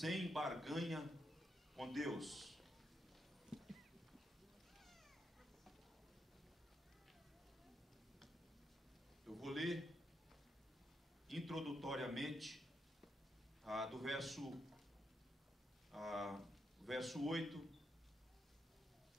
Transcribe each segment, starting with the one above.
sem barganha com Deus. Eu vou ler introdutoriamente ah, do verso, ah, verso 8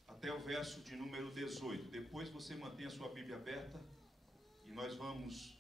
até o verso de número 18. Depois você mantém a sua Bíblia aberta e nós vamos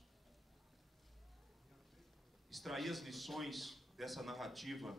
extrair as lições dessa narrativa,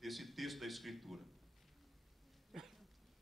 desse texto da Escritura.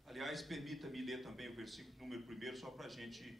Aliás, permita-me ler também o versículo número 1, só para a gente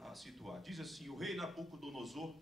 ah, situar. Diz assim: O rei Nabucodonosor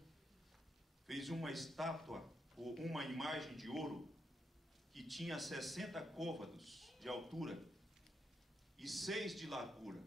fez uma estátua ou uma imagem de ouro que tinha 60 côvados de altura e seis de largura.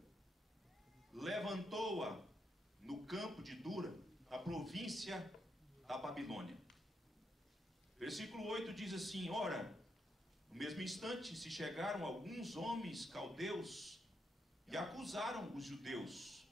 Levantou-a no campo de Dura, a província da Babilônia. Versículo 8 diz assim: Ora, no mesmo instante se chegaram alguns homens caldeus e acusaram os judeus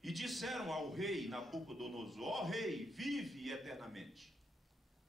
e disseram ao rei Nabucodonosor: Ó rei, vive eternamente.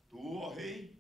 Tu, ó rei,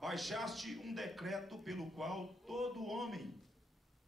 baixaste um decreto pelo qual todo homem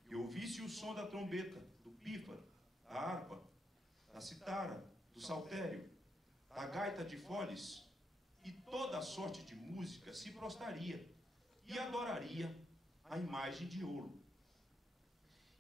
que ouvisse o som da trombeta, do pífaro, da harpa, da citara, do saltério, da gaita de foles e toda a sorte de música se prostraria e adoraria a imagem de ouro.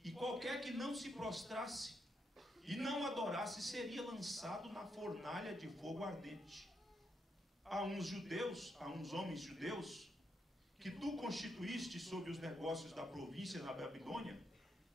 E qualquer que não se prostrasse e não adorasse, seria lançado na fornalha de fogo ardente. Há uns judeus, há uns homens judeus, que tu constituíste sobre os negócios da província da Babilônia,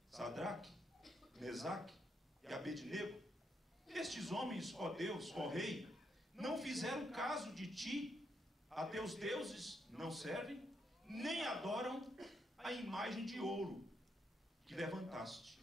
Sadraque, Mesaque e Abednego. Estes homens, ó Deus, ó Rei, não fizeram caso de ti, a teus deuses não servem, nem adoram a imagem de ouro que levantaste.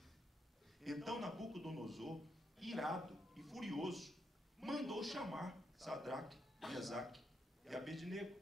Então Nabucodonosor, irado e furioso, mandou chamar Sadraque, Mesaque e Abednego.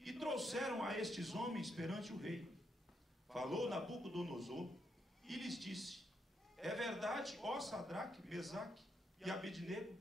E trouxeram a estes homens perante o rei. Falou Nabucodonosor e lhes disse: É verdade, ó Sadraque, Mesaque e Abednego,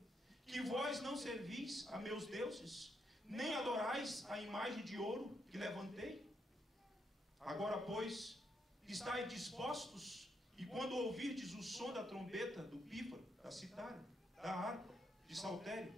que vós não servis a meus deuses, nem adorais a imagem de ouro que levantei? Agora, pois, estáis dispostos e quando ouvirdes o som da trombeta, do pífaro, da citária, da harpa, de saltério,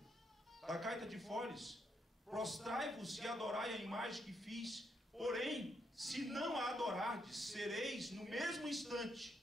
da gaita de foles, prostrai-vos e adorai a imagem que fiz. Porém, se não a adorardes, sereis no mesmo instante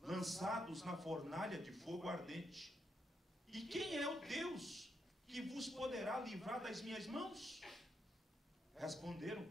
lançados na fornalha de fogo ardente. E quem é o Deus que vos poderá livrar das minhas mãos? Responderam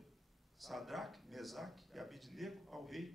Sadraque, Mesaque e Abednego ao rei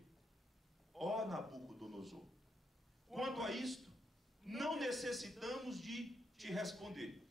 ó Nabucodonosor. Quanto a isto, não necessitamos de te responder.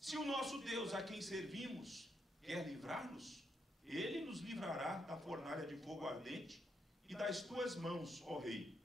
Se o nosso Deus a quem servimos quer livrar-nos, ele nos livrará da fornalha de fogo ardente e das tuas mãos, ó rei.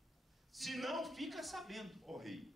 Se não, fica sabendo, ó rei,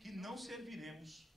que não serviremos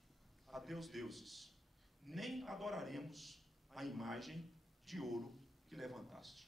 a teus deuses, nem adoraremos a imagem de ouro que levantaste.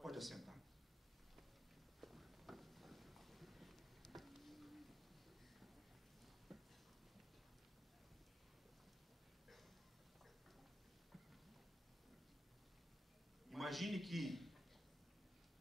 Pode assentar. Imagine que,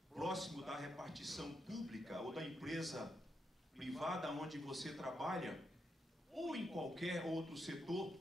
próximo da repartição pública ou da empresa privada onde você trabalha, ou em qualquer outro setor,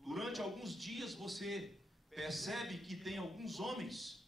durante alguns dias você percebe que tem alguns homens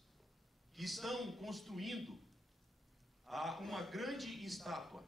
que estão construindo uma grande estátua.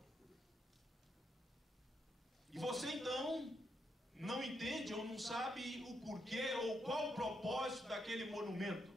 E você então não entende ou não sabe o porquê ou qual o propósito daquele monumento.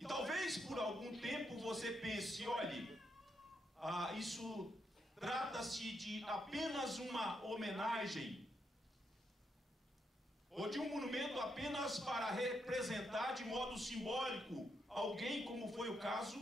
E talvez por algum tempo você pense: olhe, ah, isso trata-se de apenas uma homenagem, ou de um monumento apenas para representar de modo simbólico alguém, como foi o caso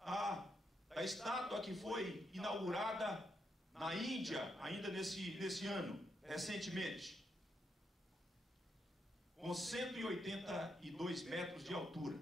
a, da estátua que foi inaugurada na Índia, ainda nesse, nesse ano recentemente, com 182 metros de altura.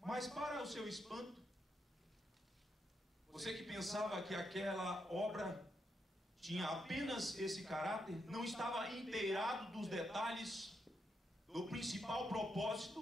Mas, para o seu espanto, você que pensava que aquela obra tinha apenas esse caráter, não estava inteirado dos detalhes do principal propósito.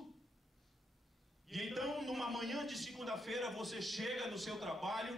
E então, numa manhã de segunda-feira, você chega no seu trabalho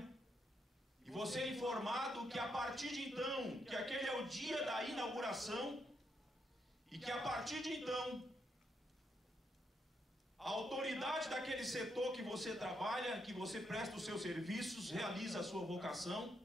e você é informado que a partir de então, que aquele é o dia da inauguração, e que a partir de então, a autoridade daquele setor que você trabalha, que você presta os seus serviços, realiza a sua vocação,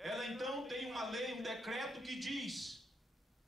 ela então tem uma lei, um decreto que diz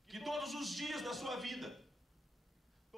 que todos os dias da sua vida,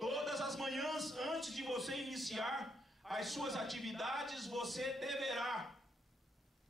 todas as manhãs antes de você iniciar as suas atividades, você deverá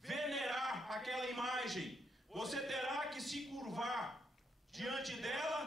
venerar aquela imagem, você terá que se curvar diante dela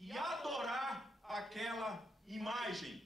e adorar aquela imagem.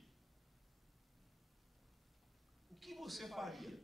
O que você faria?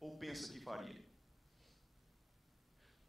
Ou pensa que faria?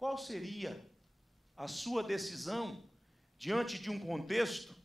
Qual seria a sua decisão diante de um contexto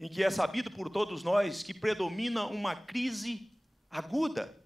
em que é sabido por todos nós que predomina uma crise aguda?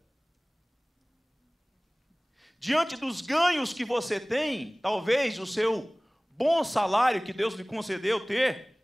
Diante dos ganhos que você tem, talvez o seu bom salário que Deus lhe concedeu ter,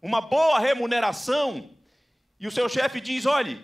uma boa remuneração, e o seu chefe diz: olhe,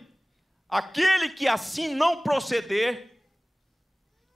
aquele que assim não proceder,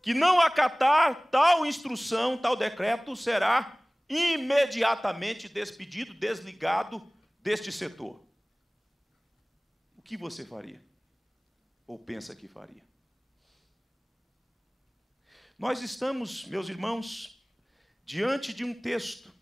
que não acatar tal instrução, tal decreto, será imediatamente despedido, desligado deste setor. O que você faria? Ou pensa que faria? Nós estamos, meus irmãos, diante de um texto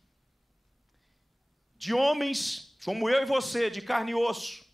de homens como eu e você, de carne e osso,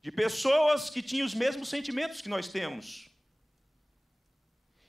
de pessoas que tinham os mesmos sentimentos que nós temos,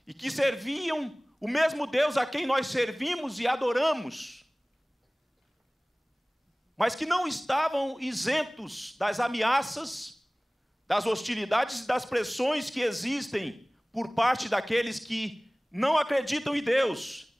e que serviam o mesmo Deus a quem nós servimos e adoramos, mas que não estavam isentos das ameaças, das hostilidades e das pressões que existem por parte daqueles que não acreditam em Deus,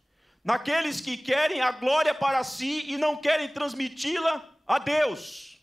naqueles que querem a glória para si e não querem transmiti-la a Deus.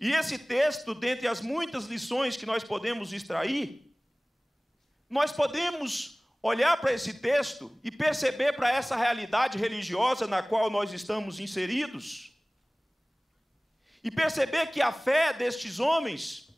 E esse texto, dentre as muitas lições que nós podemos extrair, nós podemos olhar para esse texto e perceber para essa realidade religiosa na qual nós estamos inseridos, e perceber que a fé destes homens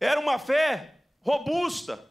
era uma fé robusta,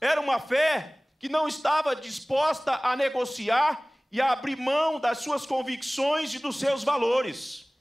era uma fé que não estava disposta a negociar e a abrir mão das suas convicções e dos seus valores.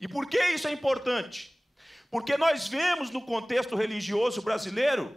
E por que isso é importante? Porque nós vemos no contexto religioso brasileiro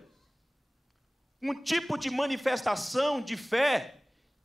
um tipo de manifestação de fé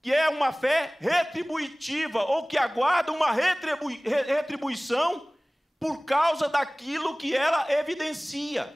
que é uma fé retributiva ou que aguarda uma retribui retribuição por causa daquilo que ela evidencia.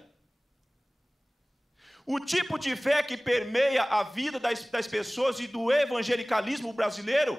O tipo de fé que permeia a vida das, das pessoas e do evangelicalismo brasileiro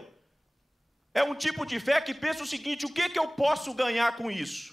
é um tipo de fé que pensa o seguinte: o que, que eu posso ganhar com isso?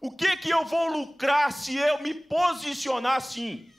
O que que eu vou lucrar se eu me posicionar assim?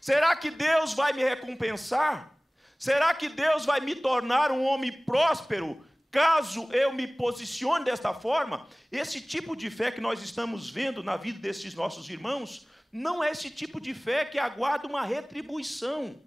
Será que Deus vai me recompensar? Será que Deus vai me tornar um homem próspero caso eu me posicione desta forma? Esse tipo de fé que nós estamos vendo na vida desses nossos irmãos não é esse tipo de fé que aguarda uma retribuição.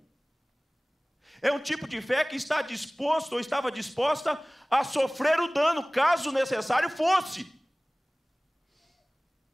É um tipo de fé que está disposto ou estava disposta a sofrer o dano, caso necessário fosse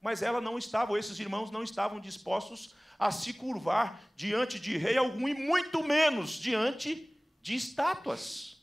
mas ela não estava, esses irmãos não estavam dispostos a se curvar diante de rei algum e muito menos diante de estátuas.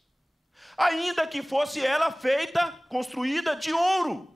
Ainda que fosse ela feita, construída de ouro.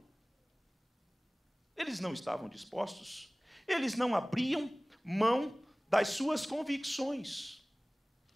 Eles não estavam dispostos, eles não abriam mão das suas convicções.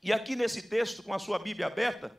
E aqui nesse texto, com a sua Bíblia aberta,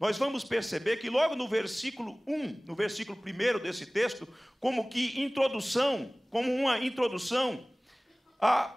nós vamos perceber que logo no versículo 1, no versículo 1 desse texto, como que introdução, como uma introdução,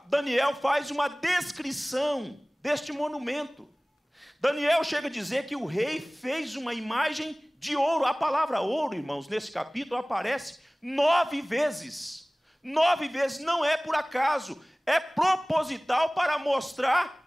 Daniel faz uma descrição deste monumento. Daniel chega a dizer que o rei fez uma imagem de ouro. A palavra ouro, irmãos, nesse capítulo aparece nove vezes. Nove vezes, não é por acaso, é proposital para mostrar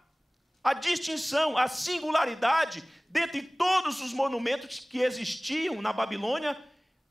a distinção, a singularidade dentre todos os monumentos que existiam na Babilônia,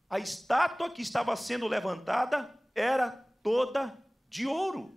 a estátua que estava sendo levantada era toda de ouro.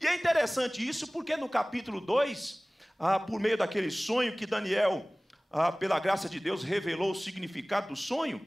E é interessante isso porque no capítulo 2, ah, por meio daquele sonho que Daniel ah, pela graça de Deus, revelou o significado do sonho,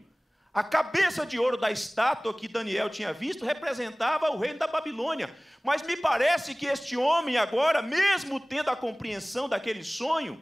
a cabeça de ouro da estátua que Daniel tinha visto representava o reino da Babilônia. Mas me parece que este homem, agora, mesmo tendo a compreensão daquele sonho,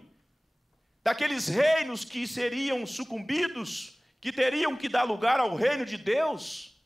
daqueles reinos que seriam sucumbidos, que teriam que dar lugar ao reino de Deus,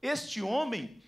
este homem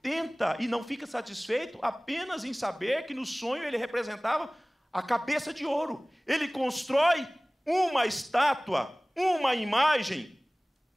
tenta e não fica satisfeito apenas em saber que no sonho ele representava a cabeça de ouro. Ele constrói uma estátua, uma imagem,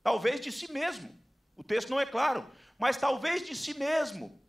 talvez de si mesmo. O texto não é claro, mas talvez de si mesmo.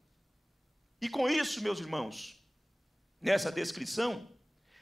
E com isso, meus irmãos, nessa descrição,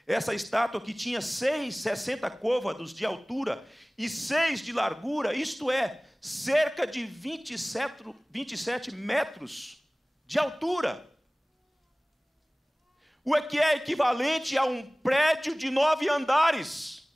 essa estátua que tinha seis, 60 côvados de altura e seis de largura, isto é, cerca de 27, 27 metros de altura. O que é equivalente a um prédio de nove andares,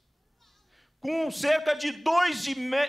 com cerca de dois,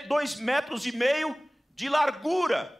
dois metros e meio de largura.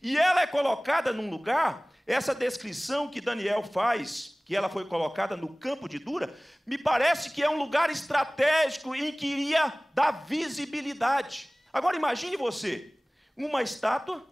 E ela é colocada num lugar, essa descrição que Daniel faz, que ela foi colocada no campo de Dura, me parece que é um lugar estratégico em que iria dar visibilidade. Agora imagine você, uma estátua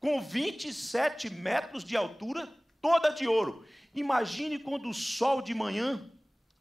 com 27 metros de altura, toda de ouro. Imagine quando o sol de manhã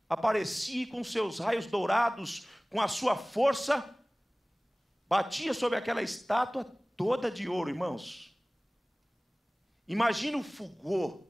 aparecia com seus raios dourados, com a sua força, batia sobre aquela estátua toda de ouro, irmãos. Imagina o fulgor,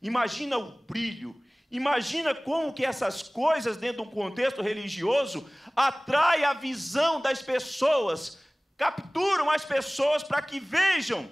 imagina o brilho, imagina como que essas coisas dentro de um contexto religioso atrai a visão das pessoas, capturam as pessoas para que vejam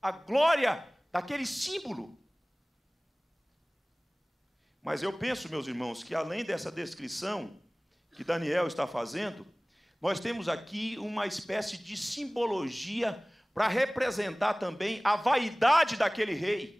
a glória daquele símbolo. Mas eu penso, meus irmãos, que além dessa descrição que Daniel está fazendo, nós temos aqui uma espécie de simbologia para representar também a vaidade daquele rei.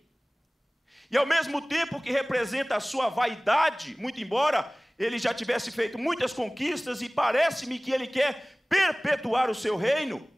E ao mesmo tempo que representa a sua vaidade, muito embora ele já tivesse feito muitas conquistas e parece-me que ele quer perpetuar o seu reino,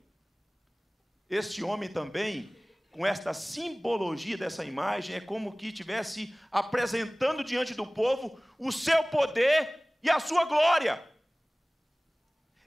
este homem também com esta simbologia dessa imagem, é como que estivesse apresentando diante do povo o seu poder e a sua glória.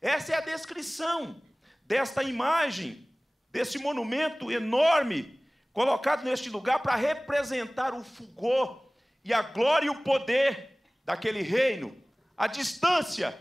Essa é a descrição desta imagem, desse monumento enorme, colocado neste lugar para representar o fulgor e a glória e o poder daquele reino. A distância,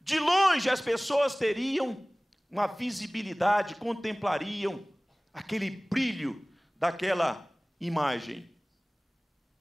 de longe as pessoas teriam uma visibilidade, contemplariam aquele brilho daquela imagem.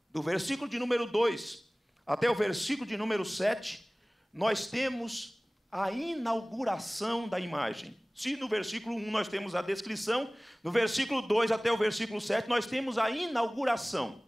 Do versículo de número 2 até o versículo de número 7, nós temos a inauguração da imagem. Se no versículo 1 nós temos a descrição, no versículo 2 até o versículo 7 nós temos a inauguração.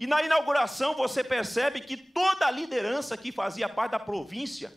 E na inauguração você percebe que toda a liderança que fazia parte da província,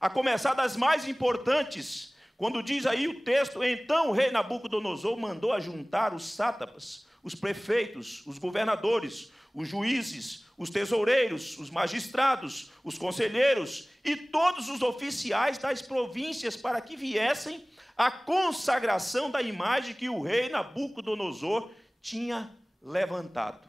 a começar das mais importantes, quando diz aí o texto, então o rei Nabucodonosor mandou ajuntar os sátrapas, os prefeitos, os governadores, os juízes, os tesoureiros, os magistrados, os conselheiros e todos os oficiais das províncias para que viessem à consagração da imagem que o rei Nabucodonosor tinha levantado.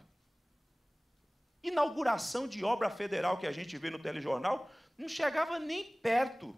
Inauguração de obra federal que a gente vê no telejornal não chegava nem perto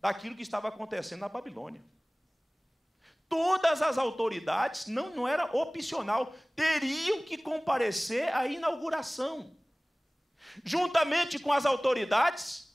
daquilo que estava acontecendo na Babilônia. Todas as autoridades, não, não era opcional, teriam que comparecer à inauguração. Juntamente com as autoridades,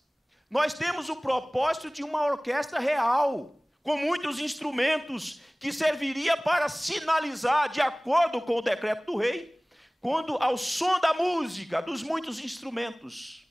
nós temos o propósito de uma orquestra real, com muitos instrumentos, que serviria para sinalizar, de acordo com o decreto do rei, quando ao som da música, dos muitos instrumentos,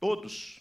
todos,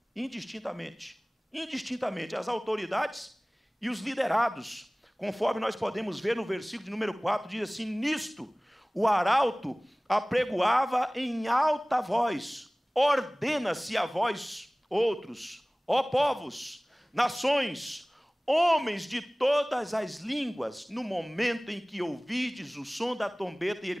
indistintamente, indistintamente as autoridades e os liderados, conforme nós podemos ver no versículo de número 4, diz assim: Nisto o arauto apregoava em alta voz: Ordena-se a vós, outros, ó povos, nações, homens de todas as línguas, no momento em que ouvides o som da trombeta, e ele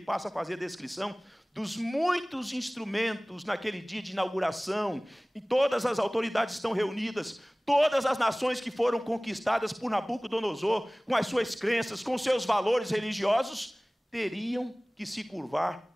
passa a fazer a descrição dos muitos instrumentos naquele dia de inauguração, e todas as autoridades estão reunidas, todas as nações que foram conquistadas por Nabucodonosor, com as suas crenças, com seus valores religiosos, teriam que se curvar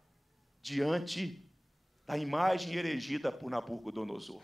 diante da imagem erigida por Nabucodonosor.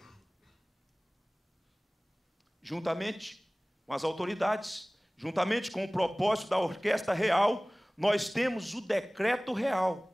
Juntamente com as autoridades, juntamente com o propósito da orquestra real, nós temos o decreto real.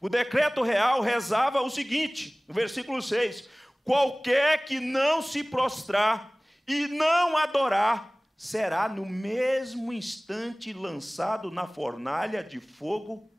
O decreto real rezava o seguinte, no versículo 6: Qualquer que não se prostrar e não adorar, será no mesmo instante lançado na fornalha de fogo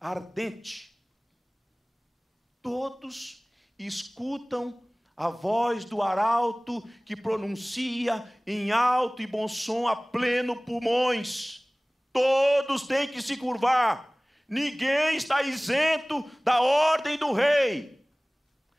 ardente. Todos escutam a voz do arauto que pronuncia em alto e bom som a pleno pulmões. Todos têm que se curvar. Ninguém está isento da ordem do rei.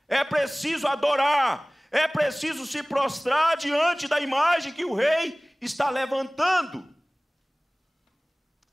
É preciso adorar, é preciso se prostrar diante da imagem que o rei está levantando.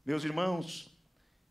Meus irmãos,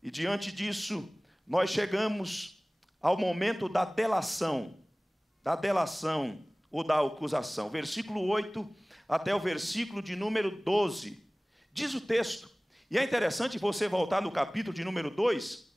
e diante disso, nós chegamos ao momento da delação, da delação ou da acusação. Versículo 8 até o versículo de número 12. Diz o texto, e é interessante você voltar no capítulo de número 2,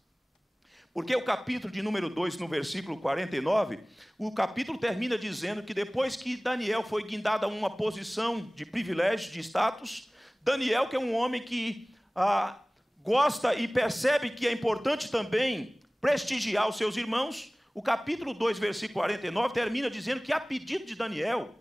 porque o capítulo de número 2, no versículo 49, o capítulo termina dizendo que depois que Daniel foi guindado a uma posição de privilégio, de status, Daniel, que é um homem que ah, gosta e percebe que é importante também prestigiar os seus irmãos, o capítulo 2, versículo 49, termina dizendo que a pedido de Daniel,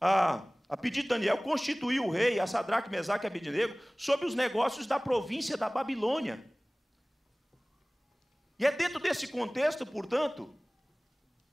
a, a pedido de Daniel, constituiu o rei, a Sadraque, Mesaque e Abednego, sobre os negócios da província da Babilônia. E é dentro desse contexto, portanto,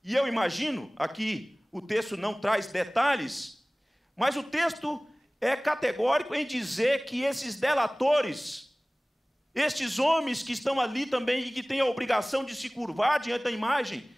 e eu imagino, aqui o texto não traz detalhes, mas o texto é categórico em dizer que esses delatores, estes homens que estão ali também e que têm a obrigação de se curvar diante da imagem,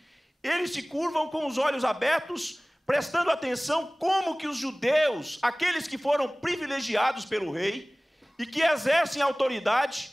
eles se curvam com os olhos abertos, prestando atenção como que os judeus, aqueles que foram privilegiados pelo rei e que exercem autoridade,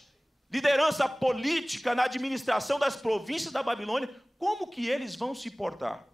liderança política na administração das províncias da Babilônia, como que eles vão se portar?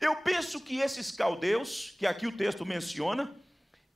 Eu penso que esses caldeus, que aqui o texto menciona,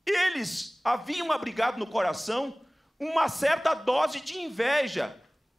eles haviam abrigado no coração uma certa dose de inveja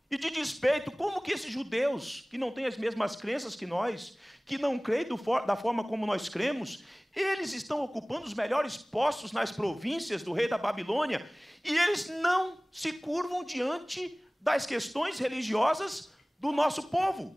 e de despeito. Como que esses judeus, que não têm as mesmas crenças que nós, que não creem da forma como nós cremos, eles estão ocupando os melhores postos nas províncias do rei da Babilônia e eles não se curvam diante das questões religiosas do nosso povo.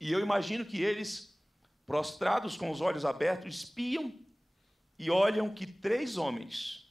E eu imagino que eles, prostrados com os olhos abertos, espiam e olham que três homens,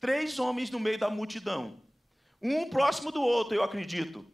três homens no meio da multidão, um próximo do outro, eu acredito,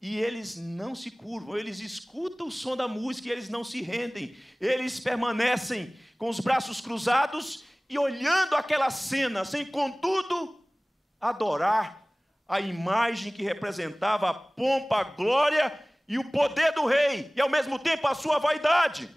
e eles não se curvam, eles escutam o som da música e eles não se rendem, eles permanecem com os braços cruzados e olhando aquela cena, sem contudo adorar a imagem que representava a pompa, a glória e o poder do rei, e ao mesmo tempo a sua vaidade.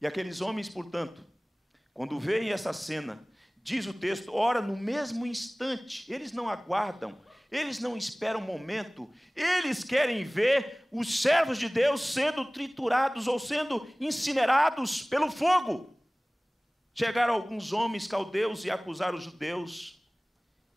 E aqueles homens, portanto, quando veem essa cena, diz o texto, ora, no mesmo instante, eles não aguardam, eles não esperam um momento, eles querem ver os servos de Deus sendo triturados ou sendo incinerados pelo fogo. Chegaram alguns homens caldeus e acusaram os judeus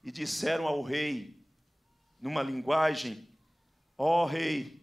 e disseram ao rei, numa linguagem: Ó oh, rei,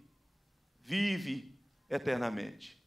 vive eternamente.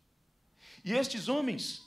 E estes homens,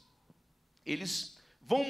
eles vão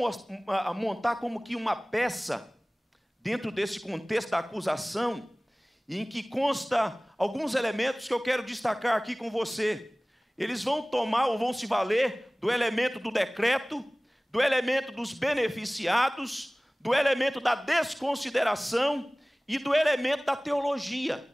montar como que uma peça dentro desse contexto da acusação, em que consta alguns elementos que eu quero destacar aqui com você. Eles vão tomar ou vão se valer do elemento do decreto, do elemento dos beneficiados, do elemento da desconsideração e do elemento da teologia,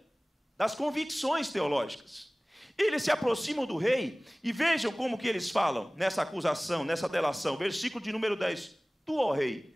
das convicções teológicas. Eles se aproximam do rei e vejam como que eles falam nessa acusação, nessa delação. Versículo de número 10. Tu, ó rei,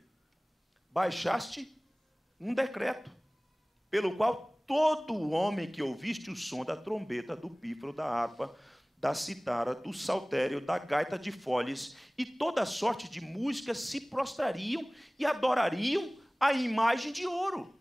baixaste um decreto, pelo qual todo homem que ouviste o som da trombeta, do pífaro, da harpa, da citara, do saltério, da gaita de folhas e toda sorte de músicas se prostrariam e adorariam a imagem de ouro.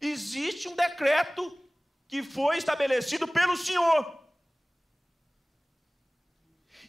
Existe um decreto que foi estabelecido pelo Senhor.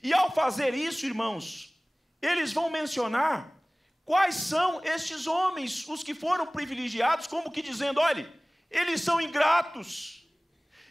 E ao fazer isso, irmãos, eles vão mencionar Quais são estes homens, os que foram privilegiados, como que dizendo: olhe, eles são ingratos,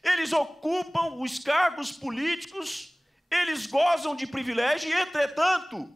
eles ocupam os cargos políticos, eles gozam de privilégio e, entretanto,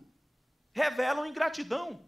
revelam ingratidão.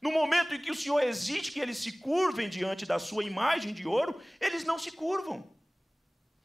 No momento em que o Senhor exige que eles se curvem diante da sua imagem de ouro, eles não se curvam.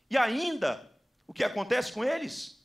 E ainda, o que acontece com eles?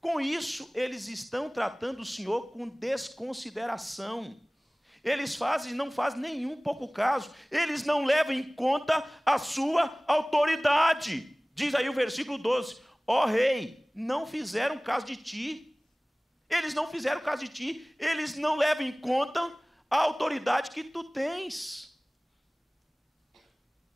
Com isso, eles estão tratando o Senhor com desconsideração. Eles fazem, não fazem nenhum pouco caso. Eles não levam em conta a sua autoridade. Diz aí o versículo 12: Ó oh, rei, não fizeram caso de ti. Eles não fizeram caso de ti. Eles não levam em conta a autoridade que tu tens.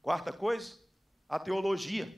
Quarta coisa, a teologia.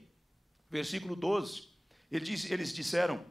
Versículo 12. Eles disseram: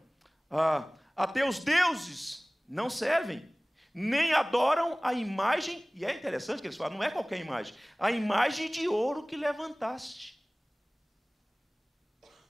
ah, A teus deuses não servem, nem adoram a imagem, e é interessante que eles falam, não é qualquer imagem, a imagem de ouro que levantaste.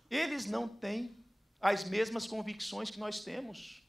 Eles não têm as mesmas convicções que nós temos.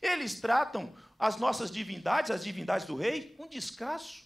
Eles tratam as nossas divindades, as divindades do rei, com descaso.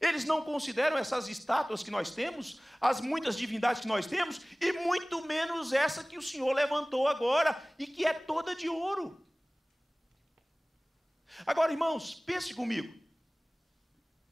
Eles não consideram essas estátuas que nós temos, as muitas divindades que nós temos, e muito menos essa que o Senhor levantou agora e que é toda de ouro. Agora, irmãos, pense comigo.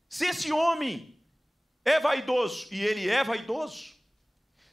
Se esse homem é vaidoso, e ele é vaidoso,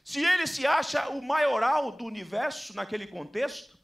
se ele se acha o maioral do universo naquele contexto,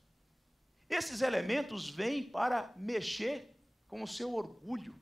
esses elementos vêm para mexer com o seu orgulho.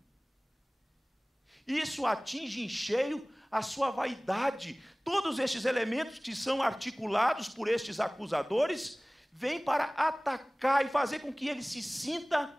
Isso atinge em cheio a sua vaidade. Todos estes elementos que são articulados por estes acusadores vêm para atacar e fazer com que ele se sinta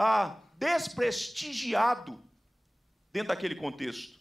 ah, desprestigiado dentro daquele contexto.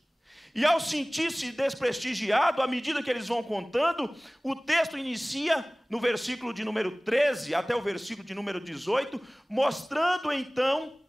E ao sentir-se desprestigiado, à medida que eles vão contando, o texto inicia no versículo de número 13 até o versículo de número 18, mostrando então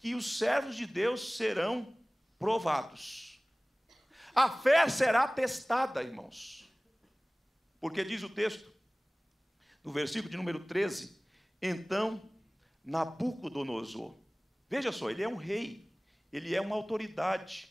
que os servos de Deus serão provados. A fé será testada, irmãos. Porque diz o texto, no versículo de número 13: Então Nabucodonosor, veja só, ele é um rei, ele é uma autoridade,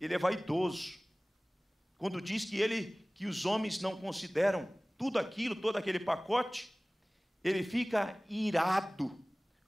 ele é vaidoso. Quando diz que ele que os homens não consideram tudo aquilo, todo aquele pacote, ele fica irado,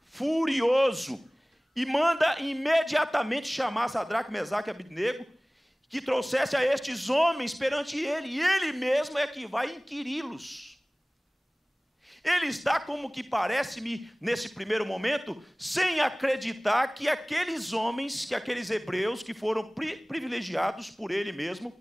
furioso e manda imediatamente chamar Sadraque, Mesaque e Abidnego, que trouxesse a estes homens perante ele, e ele mesmo é que vai inquiri-los. Ele está como que parece-me, nesse primeiro momento, sem acreditar que aqueles homens, que aqueles hebreus que foram pri privilegiados por ele mesmo,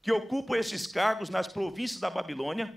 que ocupam esses cargos nas províncias da Babilônia,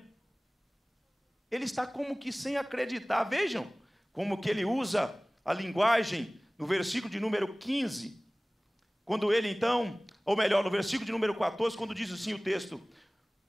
ele está como que sem acreditar. Vejam como que ele usa a linguagem no versículo de número 15, quando ele então, ou melhor, no versículo de número 14, quando diz assim o texto: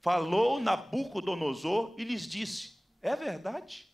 Falou Nabucodonosor e lhes disse: é verdade.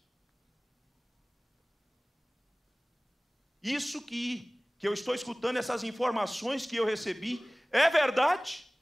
Isso que, que eu estou escutando, essas informações que eu recebi, é verdade.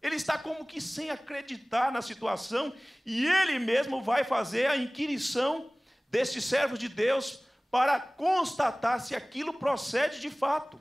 Ele está como que sem acreditar na situação, e ele mesmo vai fazer a inquirição destes servos de Deus para constatar se aquilo procede de fato.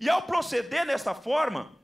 E ao proceder desta forma,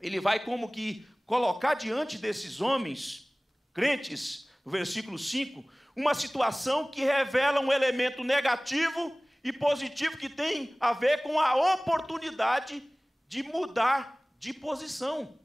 ele vai como que colocar diante desses homens, crentes, no versículo 5, uma situação que revela um elemento negativo e positivo que tem a ver com a oportunidade de mudar de posição.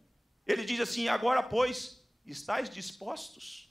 Ele diz assim: agora, pois, estáis dispostos?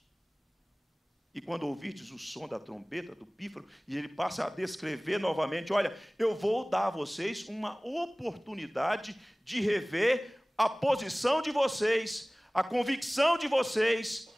E quando ouvirdes o som da trombeta, do pífaro, e ele passa a descrever novamente: olha, eu vou dar a vocês uma oportunidade de rever a posição de vocês, a convicção de vocês.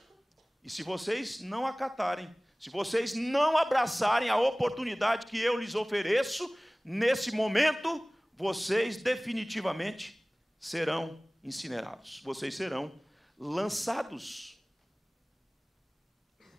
E se vocês não acatarem, se vocês não abraçarem a oportunidade que eu lhes ofereço, nesse momento, vocês definitivamente serão incinerados. Vocês serão lançados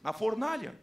na fornalha.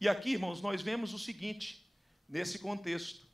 E aqui, irmãos, nós vemos o seguinte, nesse contexto.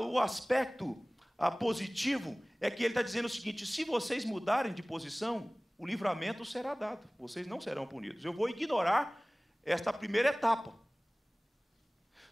o aspecto a positivo é que ele está dizendo o seguinte: se vocês mudarem de posição, o livramento será dado, vocês não serão punidos. Eu vou ignorar esta primeira etapa.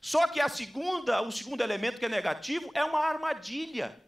Só que a segunda, o segundo elemento que é negativo é uma armadilha.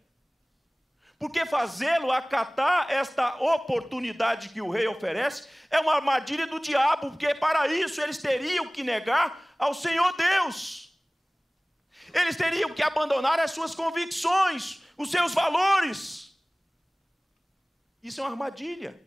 Porque fazê-lo acatar esta oportunidade que o rei oferece é uma armadilha do diabo, porque para isso eles teriam que negar ao Senhor Deus. Eles teriam que abandonar as suas convicções, os seus valores. Isso é uma armadilha.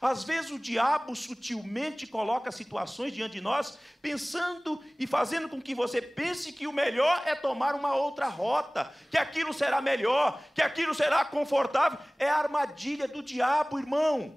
Às vezes o diabo sutilmente coloca situações diante de nós, pensando e fazendo com que você pense que o melhor é tomar uma outra rota, que aquilo será melhor, que aquilo será confortável. É a armadilha do diabo, irmão.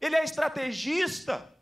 Ele é estrategista.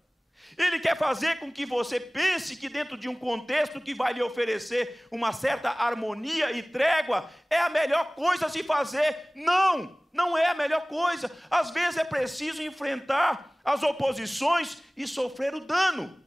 Ele quer fazer com que você pense que, dentro de um contexto que vai lhe oferecer uma certa harmonia e trégua, é a melhor coisa a se fazer. Não! não é a melhor coisa. Às vezes é preciso enfrentar as oposições e sofrer o dano.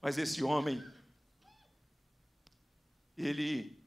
Mas esse homem, ele,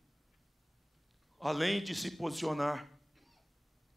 além de se posicionar,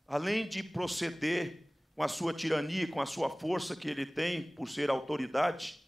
além de proceder com a sua tirania, com a sua força que ele tem por ser autoridade,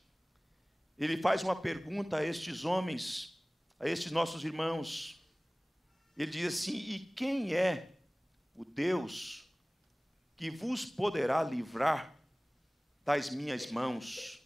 ele faz uma pergunta a estes homens, a estes nossos irmãos: ele diz assim: E quem é o Deus que vos poderá livrar das minhas mãos?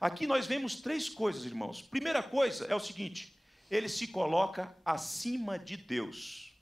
Aqui nós vemos três coisas, irmãos. Primeira coisa é o seguinte: ele se coloca acima de Deus.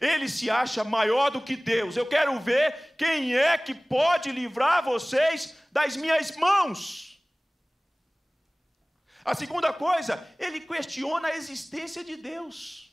Ele se acha maior do que Deus. Eu quero ver quem é que pode livrar vocês das minhas mãos. A segunda coisa, ele questiona a existência de Deus.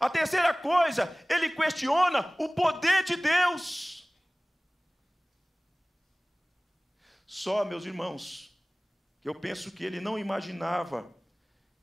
A terceira coisa, ele questiona o poder de Deus. Só, meus irmãos, que eu penso que ele não imaginava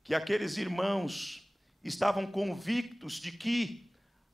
que aqueles irmãos estavam convictos de que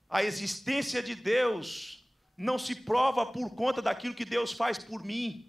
a existência de Deus não se prova por conta daquilo que Deus faz por mim,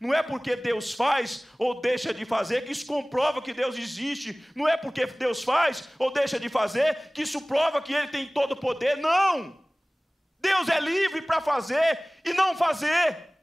não é porque Deus faz ou deixa de fazer que isso comprova que Deus existe. Não é porque Deus faz ou deixa de fazer que isso prova que Ele tem todo o poder. Não! Deus é livre para fazer e não fazer.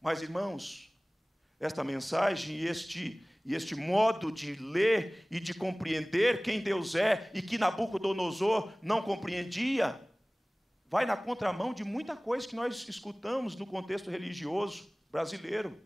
Mas, irmãos, esta mensagem e este, e este modo de ler e de compreender quem Deus é e que Nabucodonosor não compreendia, vai na contramão de muita coisa que nós escutamos no contexto religioso brasileiro.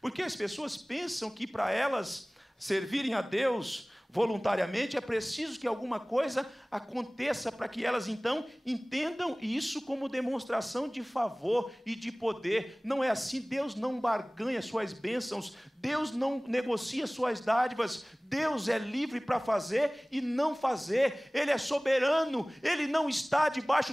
Porque as pessoas pensam que para elas servirem a Deus voluntariamente, é preciso que alguma coisa aconteça para que elas então entendam isso como demonstração de favor e de poder. Não é assim, Deus não barganha suas bênçãos, Deus não negocia suas dádivas, Deus é livre para fazer e não fazer, Ele é soberano, Ele não está debaixo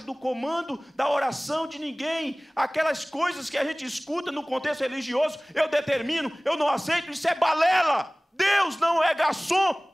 do comando da oração de ninguém. Aquelas coisas que a gente escuta no contexto religioso, eu determino, eu não aceito, isso é balela. Deus não é garçom.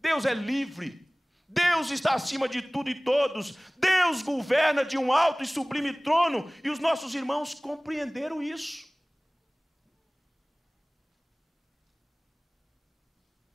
Deus é livre. Deus está acima de tudo e todos. Deus governa de um alto e sublime trono. E os nossos irmãos compreenderam isso.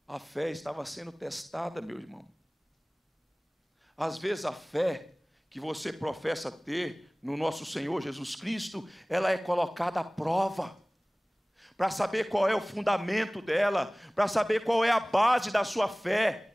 A fé estava sendo testada, meu irmão. Às vezes a fé que você professa ter no nosso Senhor Jesus Cristo, ela é colocada à prova para saber qual é o fundamento dela, para saber qual é a base da sua fé.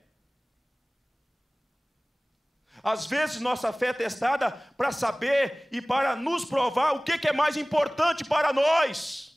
Às vezes nossa fé é testada para saber e para nos provar o que é mais importante para nós,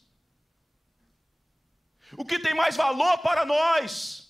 o que tem mais valor para nós.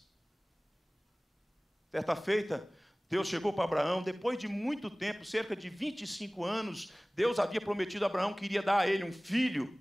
Certa feita, Deus chegou para Abraão, depois de muito tempo, cerca de 25 anos, Deus havia prometido a Abraão que iria dar a ele um filho.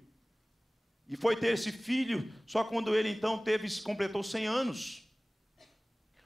E foi ter esse filho só quando ele então teve, completou 100 anos.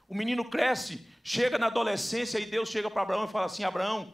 O menino cresce, chega na adolescência e Deus chega para Abraão e fala assim: Abraão,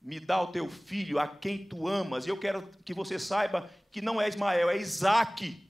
me dá o teu filho a quem tu amas. Eu quero que você saiba que não é Ismael, é Isaac.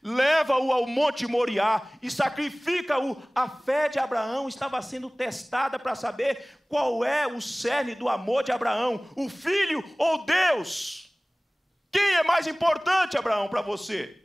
Leva-o ao Monte Moriá e sacrifica-o. A fé de Abraão estava sendo testada para saber qual é o cerne do amor de Abraão: o filho ou Deus. Quem é mais importante, Abraão, para você?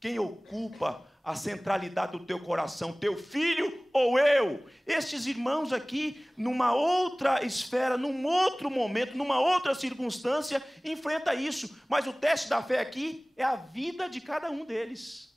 Quem ocupa a centralidade do teu coração, teu filho ou eu? Estes irmãos aqui, numa outra esfera, num outro momento, numa outra circunstância, enfrenta isso. Mas o teste da fé aqui é a vida de cada um deles.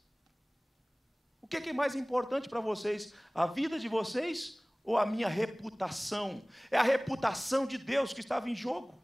O que é mais importante para vocês? A vida de vocês ou a minha reputação? É a reputação de Deus que estava em jogo.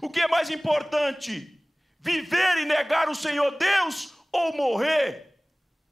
O que é mais importante? Viver e negar o Senhor Deus ou morrer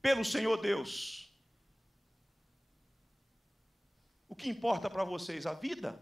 pelo Senhor Deus? O que importa para vocês? A vida?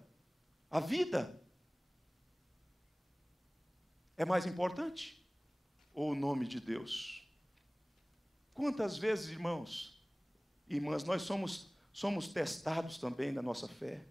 A vida é mais importante? Ou o nome de Deus? Quantas vezes, irmãos, irmãs, nós somos, somos testados também na nossa fé?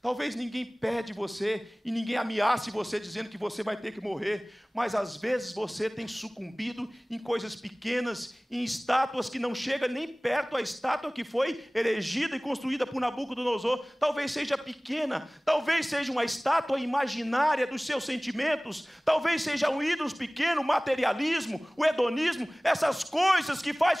Talvez ninguém pede você e ninguém ameace você dizendo que você vai ter que morrer, mas às vezes você tem sucumbido em coisas pequenas, em estátuas que não chegam nem perto à estátua que foi erigida e construída por Nabucodonosor. Talvez seja pequena, talvez seja uma estátua imaginária dos seus sentimentos, talvez seja um ídolo pequeno, o materialismo, o hedonismo, essas coisas que faz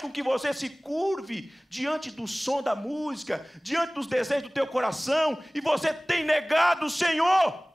com que você se curve diante do som da música, diante dos desejos do teu coração, e você tem negado o Senhor.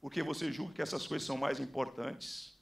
Porque você julga que essas coisas são mais importantes.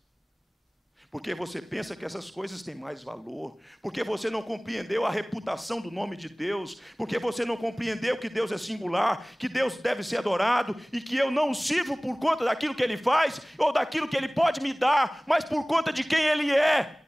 Porque você pensa que essas coisas têm mais valor. Porque você não compreendeu a reputação do nome de Deus. Porque você não compreendeu que Deus é singular, que Deus deve ser adorado e que eu não sirvo por conta daquilo que Ele faz ou daquilo que Ele pode me dar, mas por conta de quem Ele é.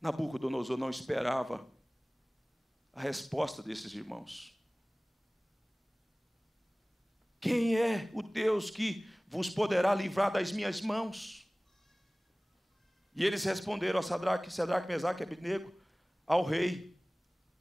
Nabucodonosor não esperava a resposta desses irmãos. Quem é o Deus que vos poderá livrar das minhas mãos? E eles responderam a Sadraque, Sadraque, Mesaque e Abednego, ao rei.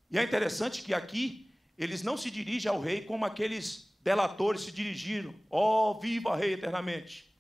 E é interessante que aqui eles não se dirigem ao rei como aqueles delatores se dirigiram. Ó, oh, viva rei eternamente.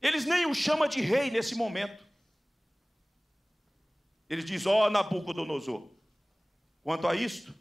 Eles nem o chamam de rei nesse momento. Ele diz: Ó oh, Nabucodonosor, quanto a isto,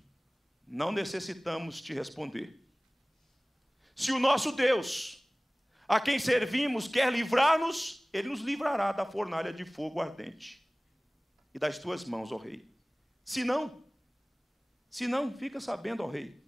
não necessitamos te responder. Se o nosso Deus, a quem servimos, quer livrar-nos, ele nos livrará da fornalha de fogo ardente e das tuas mãos, ó rei. Se não, se não, fica sabendo, ó rei,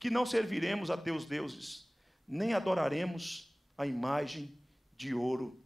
que não serviremos a teus deuses, nem adoraremos a imagem de ouro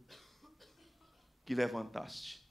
que levantaste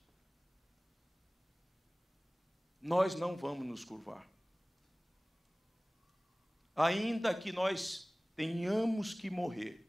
nós não vamos nos curvar. Ainda que nós tenhamos que morrer,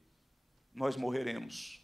nós morreremos.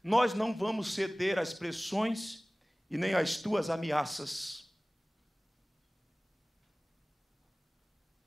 Nós não vamos ceder às pressões e nem às tuas ameaças.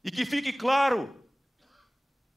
E que fique claro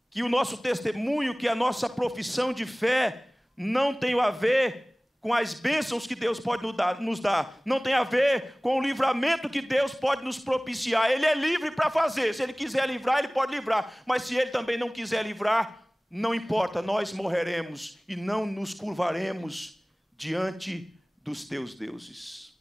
que o nosso testemunho, que a nossa profissão de fé não tem a ver com as bênçãos que Deus pode nos dar, não tem a ver com o livramento que Deus pode nos propiciar. Ele é livre para fazer, se Ele quiser livrar, Ele pode livrar, mas se Ele também não quiser livrar, não importa, nós morreremos e não nos curvaremos diante dos teus deuses.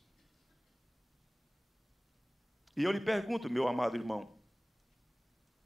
E eu lhe pergunto, meu amado irmão,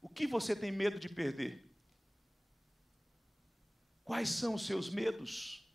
o que você tem medo de perder? Quais são os seus medos?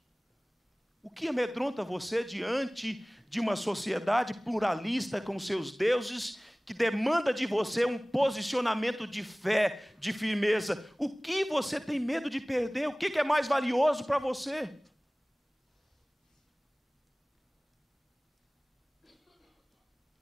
O que amedronta você diante de uma sociedade pluralista com seus deuses que demanda de você um posicionamento de fé, de firmeza? O que você tem medo de perder? O que é mais valioso para você?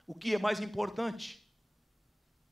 O que é mais importante?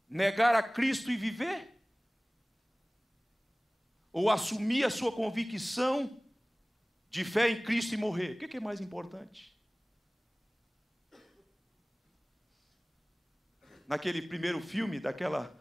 Negar a Cristo e viver? Ou assumir a sua convicção de fé em Cristo e morrer. O que é mais importante? Naquele primeiro filme, daquela,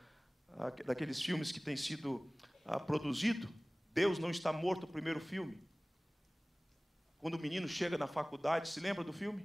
daqueles filmes que têm sido ah, produzidos, Deus não está morto, o primeiro filme. Quando o menino chega na faculdade, se lembra do filme?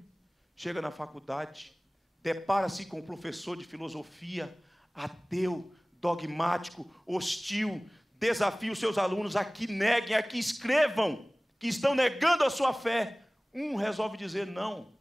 Chega na faculdade, depara-se com um professor de filosofia, ateu, dogmático, hostil, desafia os seus alunos a que neguem, a que escrevam que estão negando a sua fé, um resolve dizer não.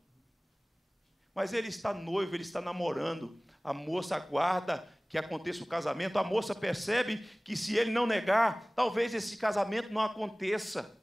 Mas ele está noivo, ele está namorando. A moça aguarda que aconteça o casamento, a moça percebe que se ele não negar, talvez esse casamento não aconteça.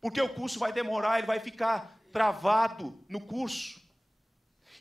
Porque o curso vai demorar, ele vai ficar travado no curso.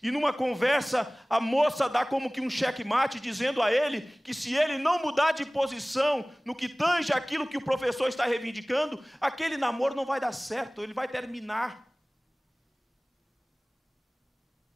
E numa conversa, a moça dá como que um checkmate, dizendo a ele que se ele não mudar de posição no que tange aquilo que o professor está reivindicando, aquele namoro não vai dar certo, ele vai terminar.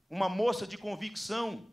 Uma moça de convicção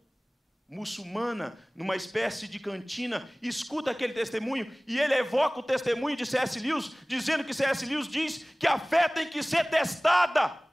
muçulmana, numa espécie de cantina, escuta aquele testemunho e ele evoca o testemunho de C.S. Lewis, dizendo que C.S. Lewis diz que a fé tem que ser testada.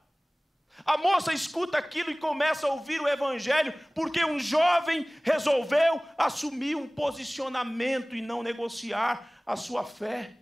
A moça escuta aquilo e começa a ouvir o Evangelho, porque um jovem resolveu assumir um posicionamento e não negociar a sua fé.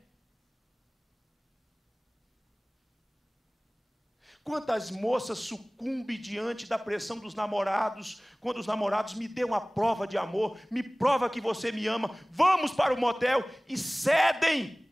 Quantas moças sucumbem diante da pressão dos namorados, quando os namorados me dêem uma prova de amor, me prova que você me ama, vamos para o motel e cedem.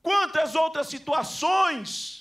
Quantas outras situações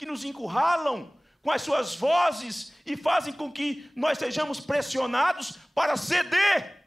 que nos encurralam com as suas vozes e fazem com que nós sejamos pressionados para ceder.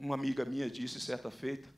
Uma amiga minha disse certa feita,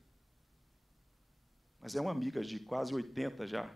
mas é uma amiga de quase 80 já.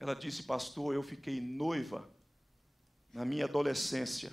Ela disse, pastor, eu fiquei noiva na minha adolescência.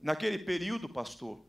Naquele período, pastor,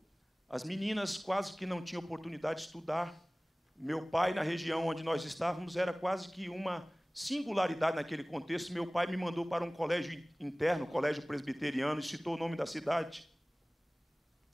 as meninas quase que não tinham oportunidade de estudar. Meu pai, na região onde nós estávamos, era quase que uma singularidade naquele contexto. Meu pai me mandou para um colégio interno, colégio presbiteriano, e citou o nome da cidade.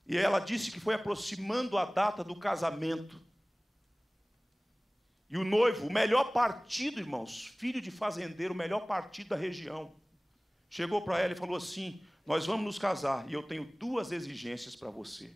E ela disse que foi aproximando a data do casamento. E o noivo, o melhor partido, irmãos, filho de fazendeiro, o melhor partido da região, chegou para ela e falou assim: Nós vamos nos casar e eu tenho duas exigências para você.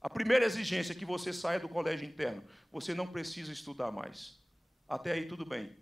A primeira exigência é que você saia do colégio interno. Você não precisa estudar mais. Até aí tudo bem.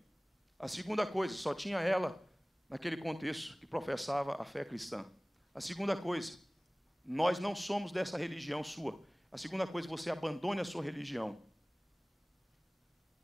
A segunda coisa, só tinha ela naquele contexto que professava a fé cristã. A segunda coisa, nós não somos dessa religião sua. A segunda coisa, você abandone a sua religião.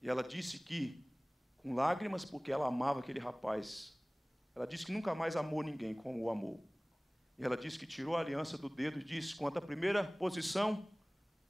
E ela disse que, com lágrimas, porque ela amava aquele rapaz, ela disse que nunca mais amou ninguém como o amou. E ela disse que tirou a aliança do dedo e disse: quanto à primeira posição,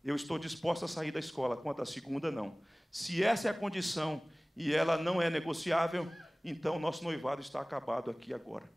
eu estou disposta a sair da escola, quanto à segunda, não. Se essa é a condição e ela não é negociável, então nosso noivado está acabado aqui agora.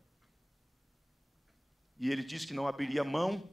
E ele disse que não abriria mão,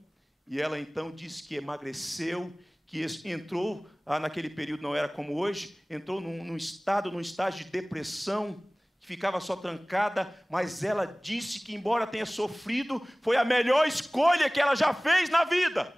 e ela então disse que emagreceu, que entrou, ah, naquele período não era como hoje, entrou num, num estado, num estágio de depressão, que ficava só trancada, mas ela disse que, embora tenha sofrido, foi a melhor escolha que ela já fez na vida.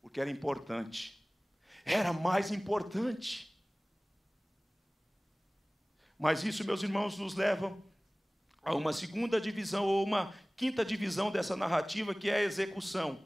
Porque era importante, era mais importante. Mas isso, meus irmãos, nos leva a uma segunda divisão ou uma quinta divisão dessa narrativa, que é a execução.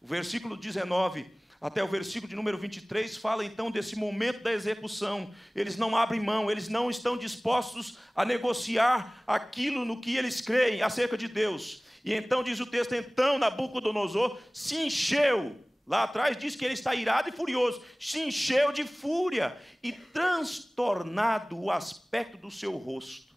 O versículo 19 até o versículo de número 23 fala então desse momento da execução. Eles não abrem mão, eles não estão dispostos a negociar aquilo no que eles creem acerca de Deus. E então diz o texto: então Nabucodonosor se encheu. Lá atrás diz que ele está irado e furioso, se encheu de fúria e transtornado o aspecto do seu rosto.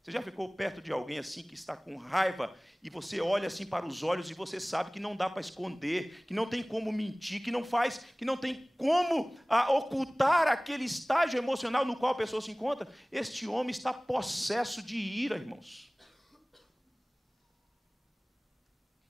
Você já ficou perto de alguém assim que está com raiva e você olha assim para os olhos e você sabe que não dá para esconder, que não tem como mentir, que não faz, que não tem como ah, ocultar aquele estágio emocional no qual a pessoa se encontra. Este homem está possesso de ira, irmãos.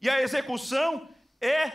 E a execução é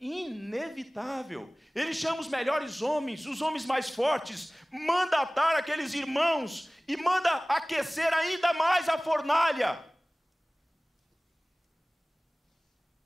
inevitável. Ele chama os melhores homens, os homens mais fortes, manda atar aqueles irmãos e manda aquecer ainda mais a fornalha.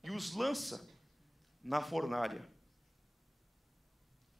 E os lança na fornalha.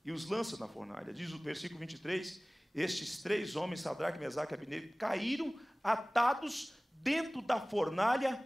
E os lança na fornalha. Diz o versículo 23: Estes três homens, Sadraque, Mesaque e Abineu, caíram atados dentro da fornalha,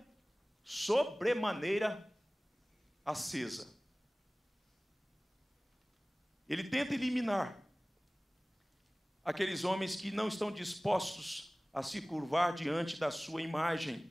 sobremaneira acesa. Ele tenta eliminar aqueles homens que não estão dispostos a se curvar diante da sua imagem.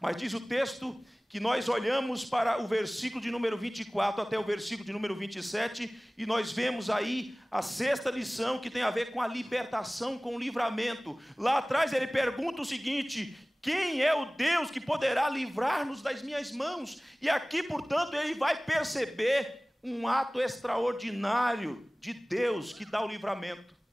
Mas diz o texto que nós olhamos para o versículo de número 24 até o versículo de número 27 e nós vemos aí a sexta lição que tem a ver com a libertação, com o livramento. Lá atrás ele pergunta o seguinte: quem é o Deus que poderá livrar-nos das minhas mãos? E aqui, portanto, ele vai perceber um ato extraordinário de Deus que dá o livramento.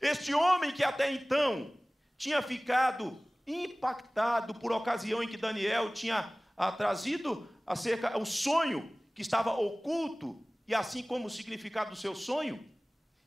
Este homem que até então tinha ficado impactado por ocasião em que Daniel tinha ah, trazido acerca o sonho que estava oculto e assim como o significado do seu sonho.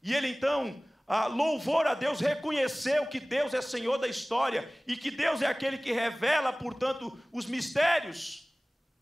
E ele então ah, louvor a Deus, reconheceu que Deus é Senhor da história e que Deus é aquele que revela, portanto, os mistérios.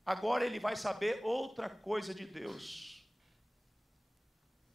Agora ele vai saber outra coisa de Deus.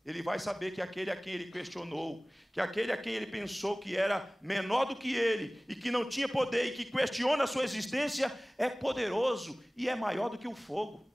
Ele vai saber que aquele a quem ele questionou, que aquele a quem ele pensou que era menor do que ele e que não tinha poder e que questiona a sua existência, é poderoso e é maior do que o fogo.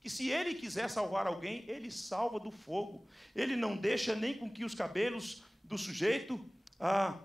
Que se ele quiser salvar alguém, ele salva do fogo. Ele não deixa nem com que os cabelos do sujeito ah,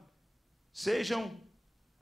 sejam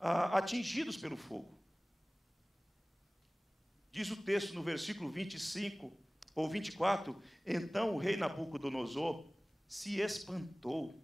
ah, atingidos pelo fogo. Diz o texto no versículo 25 ou 24, então o rei Nabucodonosor se espantou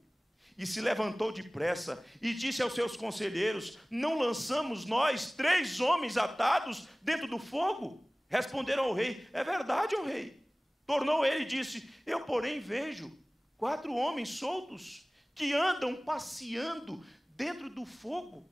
e se levantou depressa e disse aos seus conselheiros: Não lançamos nós três homens atados dentro do fogo? Responderam ao rei: É verdade, ó rei. Tornou ele e disse: Eu, porém, vejo quatro homens soltos que andam passeando dentro do fogo,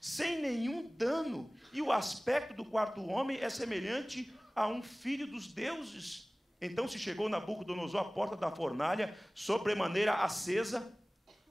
sem nenhum dano, e o aspecto do quarto homem é semelhante a um filho dos deuses. Então se chegou Nabucodonosor à porta da fornalha, sobremaneira acesa,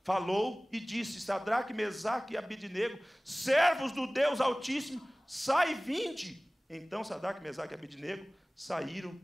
falou e disse: Sadraque, Mesaque e Abidnego, servos do Deus Altíssimo, sai vinde. Então Sadraque, Mesaque e Abidnego saíram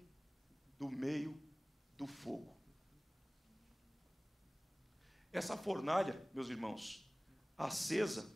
do meio do fogo. Essa fornalha, meus irmãos, acesa,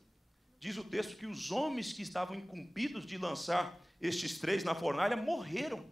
diz o texto que os homens que estavam incumbidos de lançar estes três na fornalha morreram.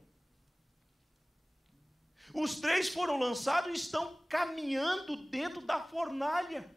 Os três foram lançados e estão caminhando dentro da fornalha,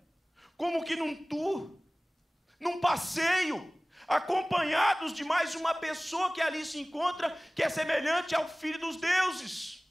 como que num tour, num passeio, acompanhados de mais uma pessoa que ali se encontra, que é semelhante ao Filho dos deuses.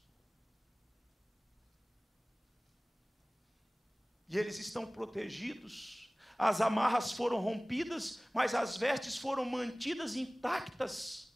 E eles estão protegidos. As amarras foram rompidas, mas as vestes foram mantidas intactas.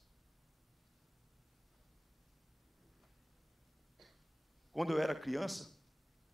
Quando eu era criança,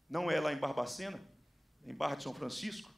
não é lá em Barbacena, em Barra de São Francisco,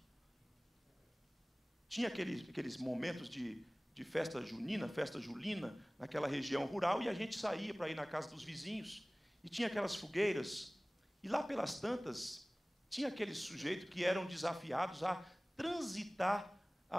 tinha aqueles, aqueles momentos de, de festa junina, festa julina, naquela região rural, e a gente saía para ir na casa dos vizinhos, e tinha aquelas fogueiras, e lá pelas tantas, tinha aqueles sujeitos que eram desafiados a transitar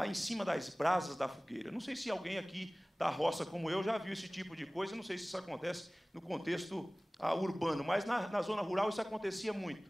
em cima das brasas da fogueira. Não sei se alguém aqui da roça como eu já viu esse tipo de coisa, não sei se isso acontece no contexto ah, urbano, mas na, na zona rural isso acontecia muito.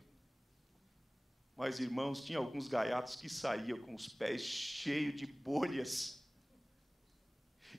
Mas, irmãos, tinha alguns gaiatos que saíam com os pés cheios de bolhas.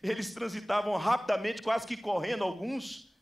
Eles transitavam rapidamente, quase que correndo alguns,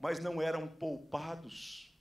mas não eram poupados.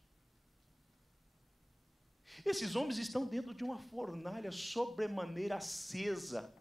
Esses homens estão dentro de uma fornalha sobremaneira acesa.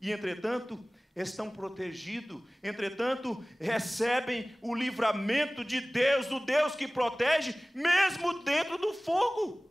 E, entretanto, estão protegidos, entretanto, recebem o livramento de Deus, do Deus que protege, mesmo dentro do fogo.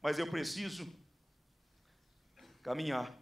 Mas eu preciso caminhar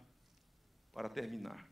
para terminar.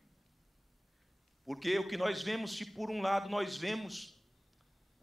Porque o que nós vemos, se por um lado nós vemos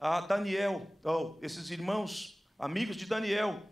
a Daniel, oh, esses irmãos, amigos de Daniel,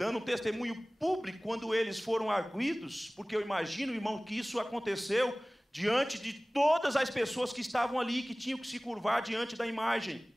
dando testemunho público quando eles foram arguidos, porque eu imagino, irmão, que isso aconteceu diante de todas as pessoas que estavam ali, que tinham que se curvar diante da imagem.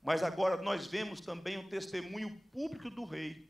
Mas agora nós vemos também o testemunho público do rei,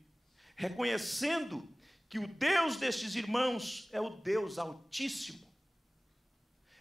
reconhecendo que o Deus destes irmãos é o Deus Altíssimo,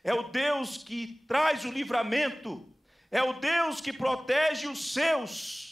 é o Deus que traz o livramento, é o Deus que protege os seus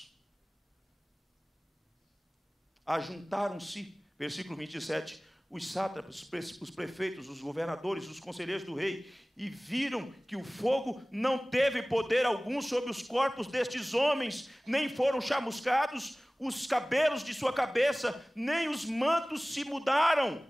ajuntaram-se, versículo 27, os sátrapas, os prefeitos, os governadores, os conselheiros do rei, e viram que o fogo não teve poder algum sobre os corpos destes homens, nem foram chamuscados, os cabelos de sua cabeça, nem os mantos se mudaram,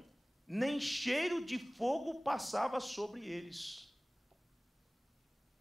nem cheiro de fogo passava sobre eles.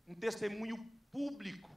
Um testemunho público,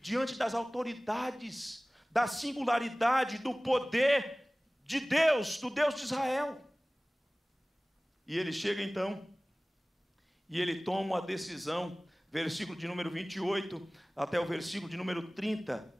diante das autoridades, da singularidade, do poder de Deus, do Deus de Israel. E ele chega então, e ele toma uma decisão, versículo de número 28 até o versículo de número 30.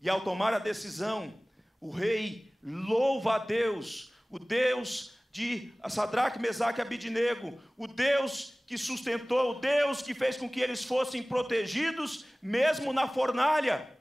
E ao tomar a decisão, o rei louva a Deus, o Deus de Sadraque, Mesaque e Abidinego, o Deus que sustentou, o Deus que fez com que eles fossem protegidos, mesmo na fornalha.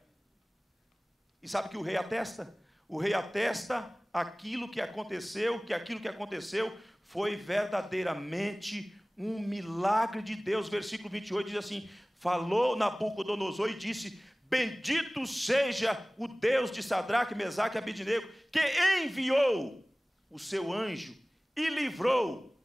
E sabe que o rei atesta? O rei atesta aquilo que aconteceu, que aquilo que aconteceu foi verdadeiramente um milagre de Deus. Versículo 28 diz assim: Falou Nabucodonosor e disse: Bendito seja o Deus de Sadraque, Mesaque e Abidinego, que enviou o seu anjo e livrou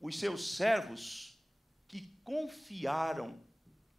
os seus servos que confiaram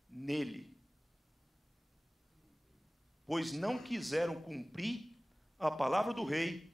nele, pois não quiseram cumprir a palavra do rei,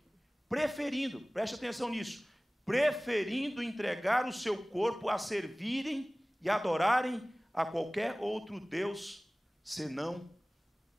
preferindo, preste atenção nisso, preferindo entregar o seu corpo a servirem e adorarem a qualquer outro Deus senão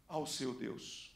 ao seu Deus.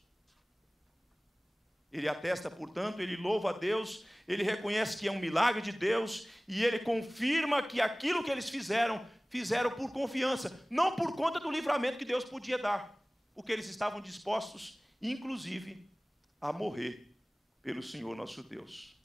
Ele atesta, portanto, ele louva a Deus, ele reconhece que é um milagre de Deus e ele confirma que aquilo que eles fizeram, fizeram por confiança, não por conta do livramento que Deus podia dar, porque eles estavam dispostos, inclusive, a morrer pelo Senhor nosso Deus.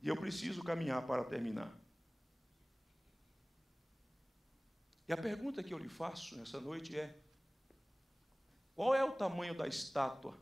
E eu preciso caminhar para terminar. E a pergunta que eu lhe faço nessa noite é: qual é o tamanho da estátua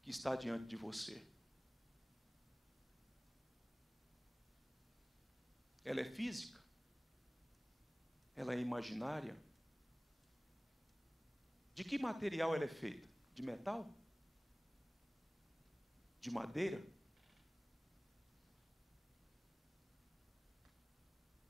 que está diante de você? Ela é física? Ela é imaginária? De que material ela é feita? De metal? De madeira?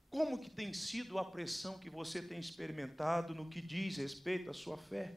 Como que tem sido a pressão que você tem experimentado no que diz respeito à sua fé?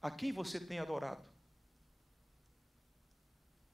A quem você tem adorado?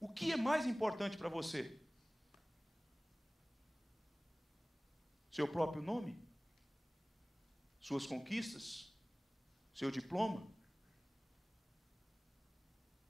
O que é mais importante para você? Seu próprio nome? Suas conquistas? Seu diploma?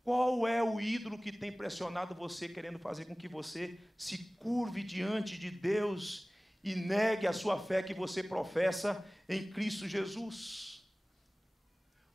Qual é o ídolo que tem pressionado você, querendo fazer com que você se curve diante de Deus e negue a sua fé que você professa em Cristo Jesus?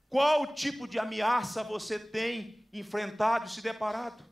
Qual tipo de ameaça você tem enfrentado e se deparado?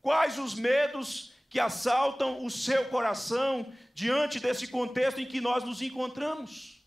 Quais os medos que assaltam o seu coração diante desse contexto em que nós nos encontramos?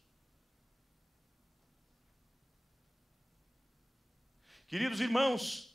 Queridos irmãos,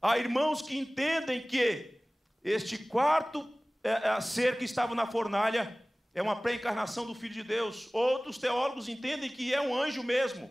há irmãos que entendem que este quarto é, é, ser que estava na fornalha é uma pré-encarnação do Filho de Deus. Outros teólogos entendem que é um anjo mesmo.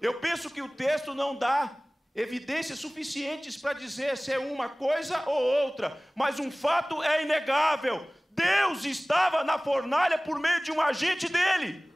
Eu penso que o texto não dá evidências suficientes para dizer se é uma coisa ou outra, mas um fato é inegável: Deus estava na fornalha por meio de um agente dele.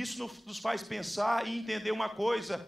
isso nos faz pensar e entender uma coisa: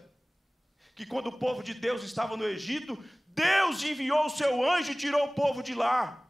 que quando o povo de Deus estava no Egito, Deus enviou o seu anjo e tirou o povo de lá.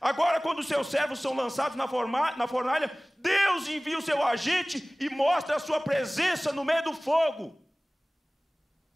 Agora, quando os seus servos são lançados na fornalha, Deus envia o seu agente e mostra a sua presença no meio do fogo.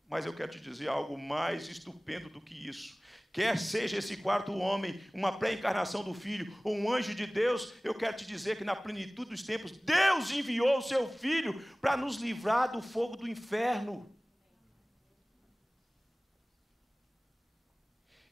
Mas eu quero te dizer algo mais estupendo do que isso. Quer seja esse quarto homem uma pré-encarnação do Filho ou um anjo de Deus, eu quero te dizer que na plenitude dos tempos, Deus enviou o seu Filho para nos livrar do fogo do inferno.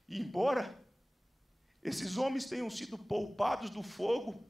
E embora esses homens tenham sido poupados do fogo,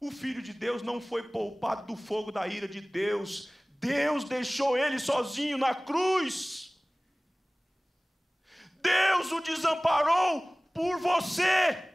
o Filho de Deus não foi poupado do fogo da ira de Deus. Deus deixou ele sozinho na cruz. Deus o desamparou por você.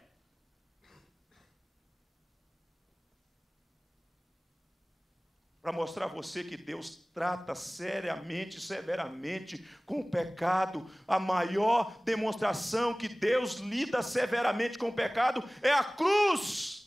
para mostrar a você que Deus trata seriamente, severamente com o pecado. A maior demonstração que Deus lida severamente com o pecado é a cruz.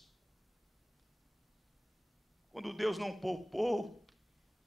Quando Deus não poupou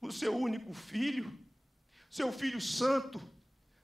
o seu único filho, seu filho santo,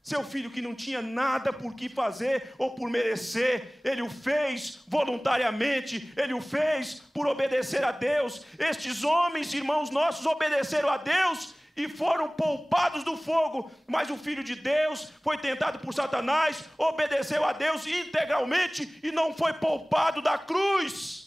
seu filho que não tinha nada por que fazer ou por merecer, ele o fez voluntariamente, ele o fez por obedecer a Deus. Estes homens, irmãos nossos, obedeceram a Deus e foram poupados do fogo, mas o filho de Deus foi tentado por Satanás, obedeceu a Deus integralmente e não foi poupado da cruz.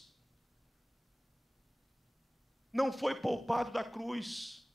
Não foi poupado da cruz.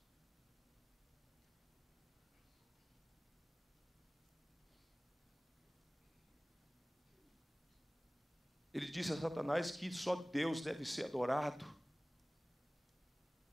Ele disse a Satanás que só Deus deve ser adorado.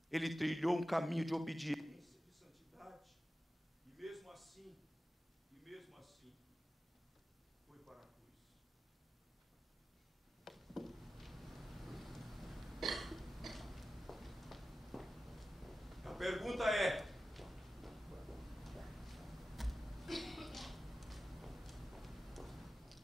Ele trilhou um caminho de obediência, de santidade, e mesmo assim, e mesmo assim, foi para a cruz. A pergunta é: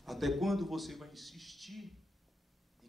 até quando você vai insistir?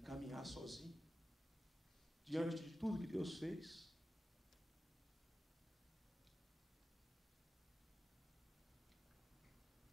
caminhar sozinho, diante de tudo que Deus fez.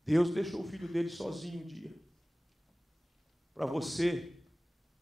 Deus deixou o filho dele sozinho um dia, para você,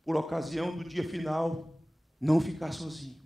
por ocasião do dia final, não ficar sozinho.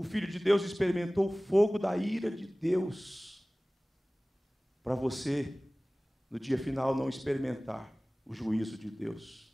O filho de Deus experimentou o fogo da ira de Deus, para você, no dia final, não experimentar o juízo de Deus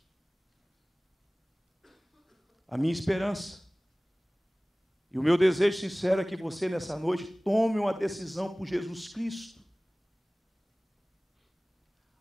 a minha esperança. E o meu desejo sincero é que você, nessa noite, tome uma decisão por Jesus Cristo.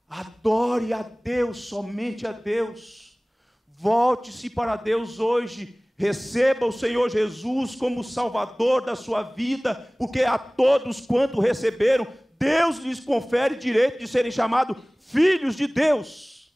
Adore a Deus, somente a Deus. Volte-se para Deus hoje. Receba o Senhor Jesus como Salvador da sua vida, porque a todos quanto receberam, Deus lhes confere direito de serem chamados filhos de Deus.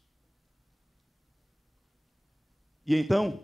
E então,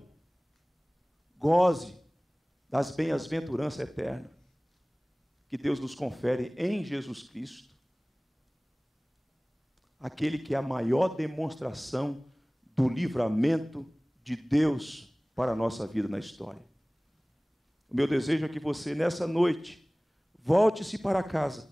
goze das bem-aventuranças eternas que Deus nos confere em Jesus Cristo, aquele que é a maior demonstração do livramento de Deus para a nossa vida na história. O meu desejo é que você, nessa noite, volte-se para casa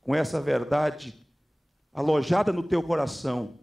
com essa verdade alojada no teu coração,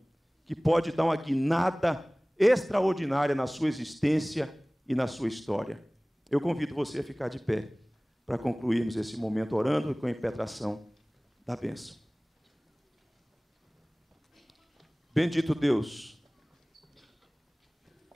que pode dar uma guinada extraordinária na sua existência e na sua história. Eu convido você a ficar de pé para concluirmos esse momento orando com a impetração da bênção. Bendito Deus,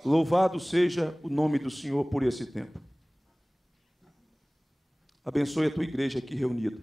louvado seja o nome do Senhor por esse tempo. Abençoe a tua igreja aqui reunida.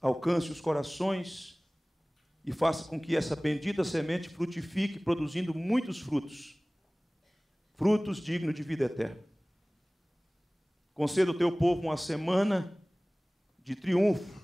Alcance os corações e faça com que essa bendita semente frutifique, produzindo muitos frutos frutos dignos de vida eterna. Conceda ao teu povo uma semana de triunfo.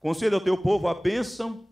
Conceda ao teu povo a bênção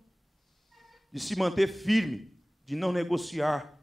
de se manter firme, de não negociar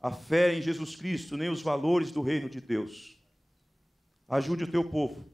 a fé em Jesus Cristo, nem os valores do reino de Deus. Ajude o teu povo,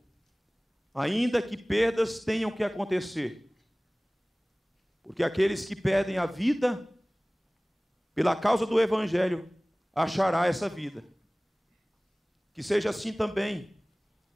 ainda que perdas tenham que acontecer, porque aqueles que perdem a vida pela causa do Evangelho achará essa vida. Que seja assim também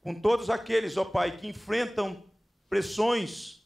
com todos aqueles, ó Pai, que enfrentam pressões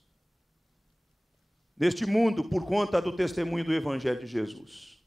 neste mundo por conta do testemunho do Evangelho de Jesus.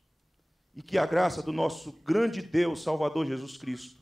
E que a graça do nosso grande Deus, Salvador Jesus Cristo,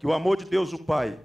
que o amor de Deus, o Pai,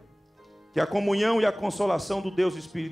que a comunhão e a consolação do Deus Espírito